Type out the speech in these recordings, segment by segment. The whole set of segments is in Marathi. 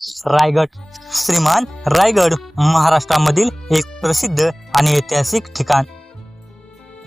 रायगड. श्रीमान रायगड महाराष्ट्रामधील एक प्रसिद्ध आणि ऐतिहासिक ठिकाण.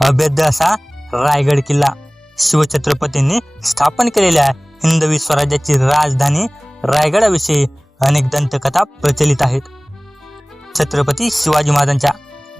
अभेद्य असा रायगड किल्ला. शिवछत्रपतींनी स्थापन केलेल्या हिंदवी स्वराज्याची राजधानी रायगडाविषयी अनेक दंतकथा प्रचलित आहेत. छत्रपती शिवाजी महाराजांच्या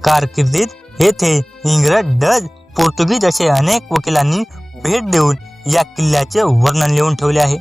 कारकिर्दीत येथे इंग्रज डज पोर्तुगीज असे अनेक वकिलांनी भेट देऊन या किल्ल्याचे वर्णन लिहून ठेवले आहे.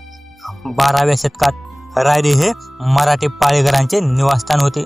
बाराव्या शतकात रायरी हे मराठी पाळेघरांचे निवासस्थान होते.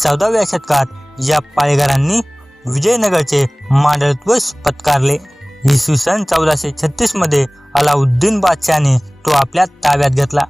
चौदाव्या शतकात या पाळेघरांनी विजयनगरचे मांडळत्व पत्कारले. इसवी सन चौदाशे छत्तीसमध्ये अलाउद्दीन बादशाहने तो आपल्या ताब्यात घेतला.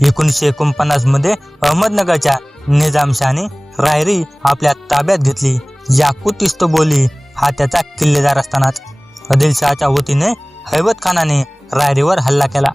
एकोणीसशे एकोणपन्नासमध्ये अहमदनगरच्या निजामशाने रायरी आपल्या ताब्यात घेतली. याकूत बोली हा त्याचा किल्लेदार असतानाच. आदिलशहाच्या वतीने हैबत खानाने रायरीवर हल्ला केला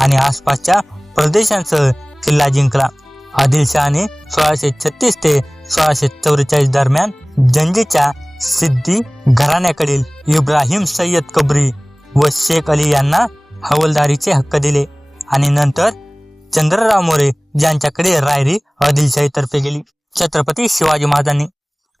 आणि आसपासच्या प्रदेशांसह किल्ला जिंकला. आदिलशहाने सोळाशे छत्तीस ते सोळाशे चौवेचाळीस दरम्यान जंजीच्या सिद्धी घराण्याकडील इब्राहिम सय्यद कबरी व शेख अली यांना हवलदारीचे हक्क दिले आणि नंतर चंद्रराव मोरे यांच्याकडे रायरी आदिलशाहीतर्फे गेली. छत्रपती शिवाजी महाराजांनी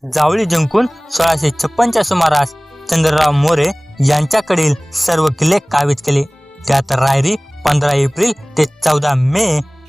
जावळी जिंकून सोळाशे छप्पनच्या सुमारास चंद्रराव मोरे यांच्याकडील सर्व किल्ले काबीज केले. त्यात रायरी पंधरा एप्रिल ते चौदा मे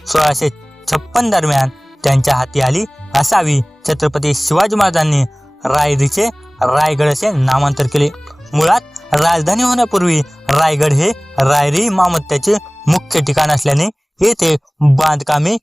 सोळाशे छप्पन दरम्यान त्यांच्या हाती आली असावी. छत्रपती शिवाजी महाराजांनी रायरीचे रायगड असे नामांतर केले. मुळात राजधानी होण्यापूर्वी रायगड हे रायरी मामत्याचे मुख्य ठिकाण असल्याने येथे बांधकामे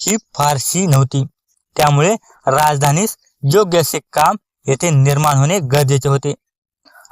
ही फारशी नव्हती. त्यामुळे राजधानीस योग्य असे काम येथे निर्माण होणे गरजेचे होते.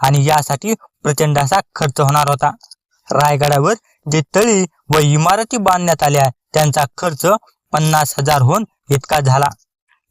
आणि यासाठी प्रचंड असा खर्च होणार होता. रायगडावर जे तळी व इमारती बांधण्यात आल्या. त्यांचा खर्च पन्नास हजारहून इतका झाला.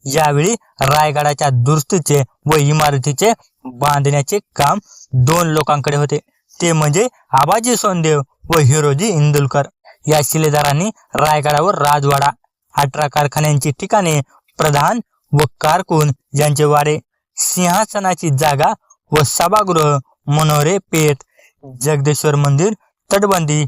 यावेळी रायगडाच्या दुरुस्तीचे व इमारतीचे बांधण्याचे काम दोन लोकांकडे होते. ते म्हणजे आबाजी सोनदेव व हिरोजी इंदुलकर. या शिलेदारांनी रायगडावर राजवाडा अठरा कारखान्यांची ठिकाणे प्रधान व कारकून यांचे वाडे सिंहासनाची जागा व सभागृह मनोरे पेठ जगदेश्वर मंदिर तटबंदी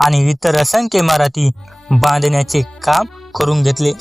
आणि इतर असंख्य इमारती बांधण्याचे काम करून घेतले.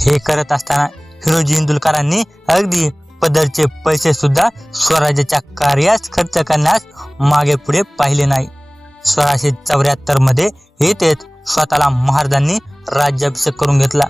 हे करत असताना हिरोजी इंदुलकरांनी अगदी पदरचे पैसे सुद्धा स्वराज्याच्या कार्यास खर्च करण्यास मागे पुढे पाहिले नाही. सोळाशे चौऱ्याहत्तरमध्ये येथेच स्वतःला महाराजांनी राज्याभिषेक करून घेतला.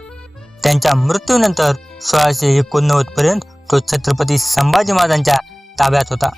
त्यांच्या मृत्यूनंतर सोळाशे एकोणनव्वद पर्यंत तो छत्रपती संभाजी महाराजांच्या ताब्यात होता.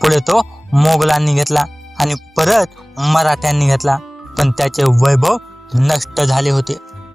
पुढे तो मोगलांनी घेतला. आणि परत मराठ्यांनी घेतला. पण त्याचे वैभव नष्ट झाले होते.